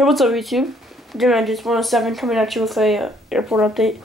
Hey, what's up, YouTube? Gemini Jets 107 coming at you with a uh, airport update.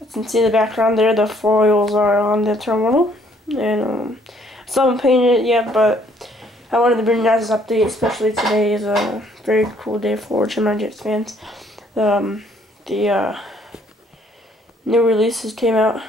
As you can see in the background there, the foils are on the terminal. And um, I still haven't painted it yet, but I wanted to bring you guys this update, especially today is a very cool day for Gemini Jets fans. Um, the uh, new releases came out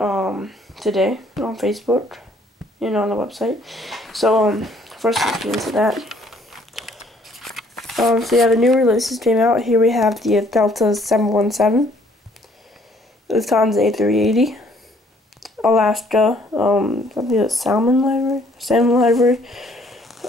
um, today on Facebook and on the website. So, um, first let's get into that. Um, so yeah, the new releases came out. Here we have the Delta 717, Lufthansa A380, Alaska, um, something the Salmon livery, Salmon livery,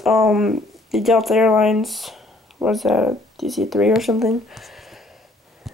um, the Delta Airlines was a DC-3 or something.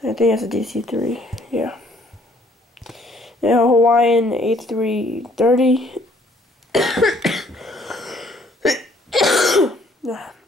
I think it's a DC-3, yeah. Yeah, Hawaiian A330.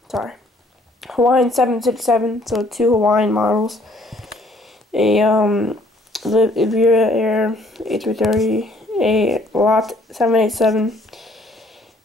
Sorry. Hawaiian 767, so two Hawaiian models. A um, Iberia Air A330, a Lot 787,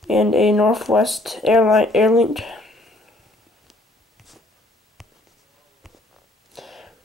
and a Northwest Airline Airlink.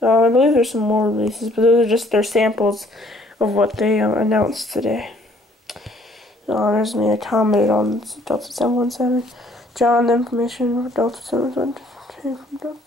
Uh, I believe there's some more releases, but those are just their samples of what they uh, announced today. Uh, there's me a comment on Delta 717. John, information for Delta 717 from Delta.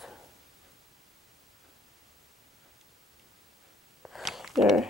There.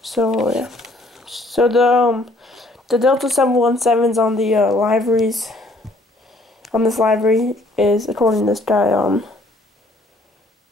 So, yeah. So the, um, the Delta 717s on the uh, liveries, on this livery, is, according to this guy, um,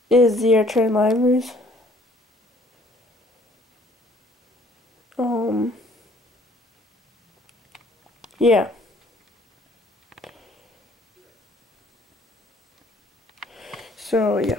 is the AirTran liveries. Um, yeah. So, yeah.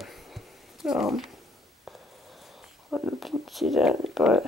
Um, I didn't see that, but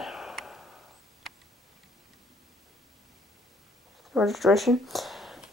registration.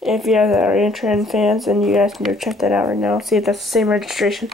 If you guys are AirTran fans, then you guys can go check that out right now. See if that's the same registration.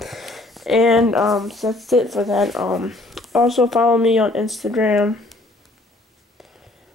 And um, so that's it for that. Um, also follow me on Instagram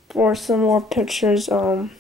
for some more pictures um,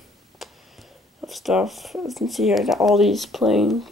of stuff. As you can see here, all these plain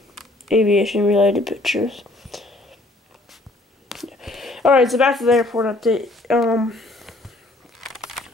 aviation related pictures. Alright, so back to the airport update. Um,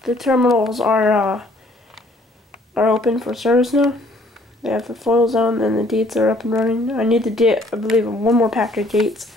the terminals are uh, are open for service now. They have the foils on and the dates are up and running. I need to get, I believe, one more pack of dates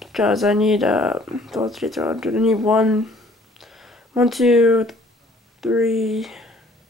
because I need uh, those dates are. I need one, one, two, three,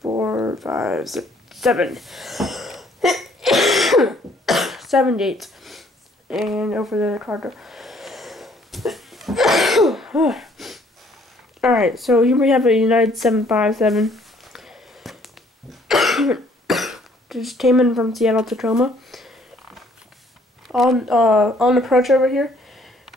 four, five, six, seven. Seven dates. And over the card. Alright, so here we have a United 757. Just came in from Seattle Tacoma. On uh, on approach over here,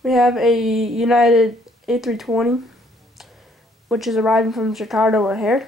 we have a United A320 which is arriving from Chicago O'Hare.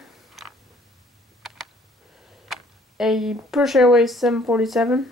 A British Airways 747,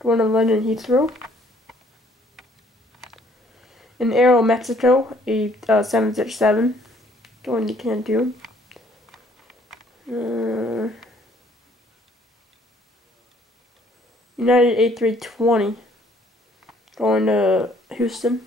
going to London Heathrow. An Aero Mexico, a uh, 767, going to Cancun. Uh, United A320, going to Houston.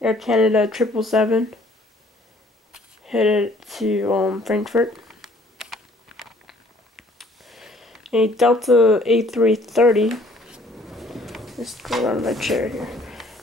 Air Canada 777 headed to um, Frankfurt. A Delta A330. Let's go around my chair here.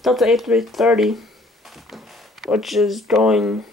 Delta A330, which is going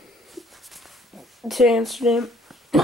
to Amsterdam.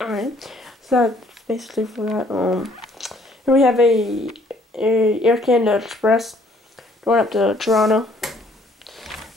Alright, so that's basically for that. Um, here we have a a Air Canada Express going up to Toronto.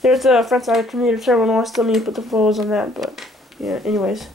There's a front side commuter terminal. I still need to put the photos on that, but yeah. Anyways,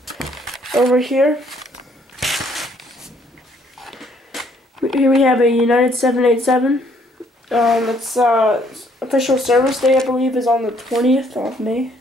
over here, here we have a United 787. Um, it's uh, official service day, I believe, is on the 20th of May.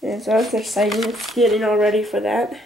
And so that's exciting. It's getting all ready for that.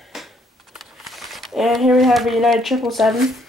And here we have a United 777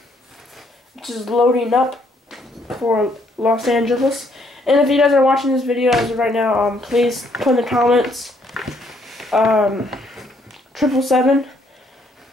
which is loading up for Los Angeles. And if you guys are watching this video as of right now, um, please put in the comments um, triple seven,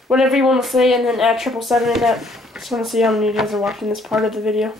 whatever you want to say, and then add triple seven in that. Just want to see how many of you guys are watching this part of the video.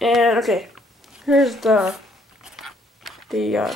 and okay, here's the the uh,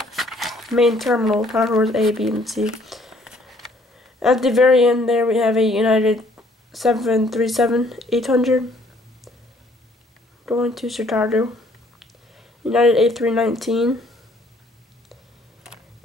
main terminal, contours A, B, and C. At the very end there we have a United 737-800 going to Chicago. United A319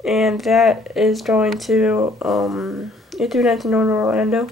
and that is going to um, A319 going to Orlando.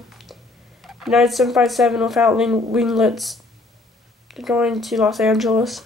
United 757 without winglets going to Los Angeles.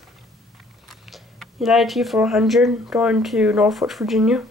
United T400 going to Norfolk, Virginia.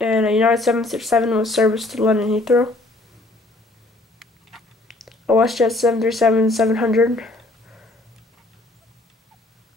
And a United 767 with service to London Heathrow. A WestJet 737-700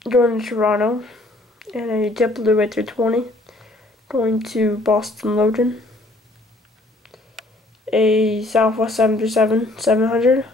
going to Toronto. And a JetBlue A320 going to Boston Logan. A Southwest 737-700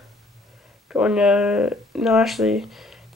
going to, no actually,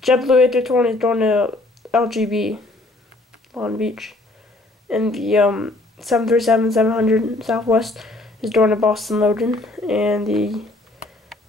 JetBlue A320 is going to LGB, Long Beach. And the um, 737-700 Southwest is going to Boston Logan. And the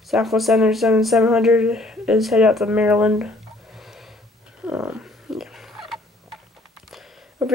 Southwest 737-700 is headed out to Maryland. Um,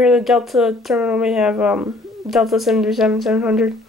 in the Delta terminal we have um, Delta 737-700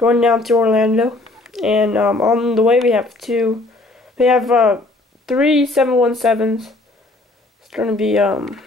going down to Orlando. And um, on the way we have two, we have uh, three 717s. It's going to be, um,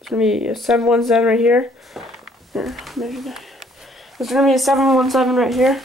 it's going to be a 717 right here. Here. There's going to be a 717 right here.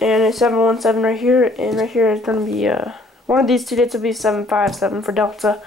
And a 717 right here. And right here is going to be, uh, one of these two dates will be 757 for Delta.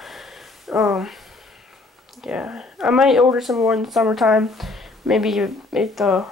Um, yeah. I might order some more in the summertime. Maybe you make the,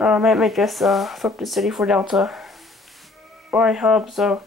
uh, I might make this, uh, flip the city for Delta. Or hub, so.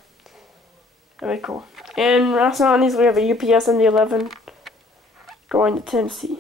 Very cool. And last on these, we have a UPS MD-11 going to Tennessee.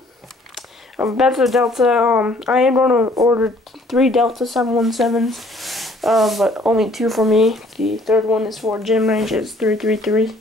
Um, back to the Delta. Um, I am going to order three Delta 717s, uh, but only two for me. The third one is for Jim Ranges 333.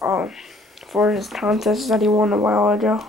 Um, for his contest that he won a while ago.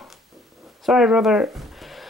Sorry, brother.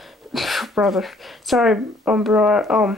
brother. Sorry, um, bro. Um,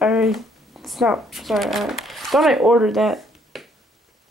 I. It's not. Sorry. I thought I ordered that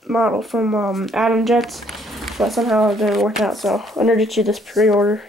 model from um, Adam Jets, but somehow it didn't work out. So I'm gonna get you this pre-order,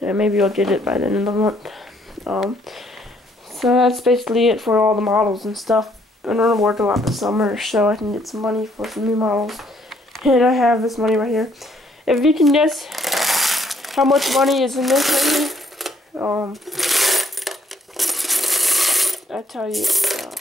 and maybe you'll get it by the end of the month. Um, so that's basically it for all the models and stuff. I'm gonna work a lot this summer so I can get some money for some new models. And I have this money right here. If you can guess how much money is in this right here, um, I tell you, uh,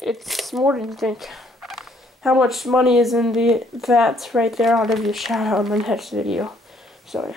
it's more than you think how much money is in the that right there. I'll give you a shout out in the next video. So,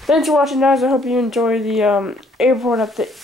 thanks for watching, guys. I hope you enjoy the um, airport update.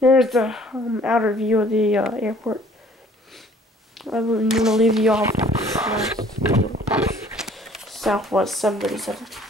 Here's the um, outer view of the uh, airport. I'm to leave you off. Southwest 737.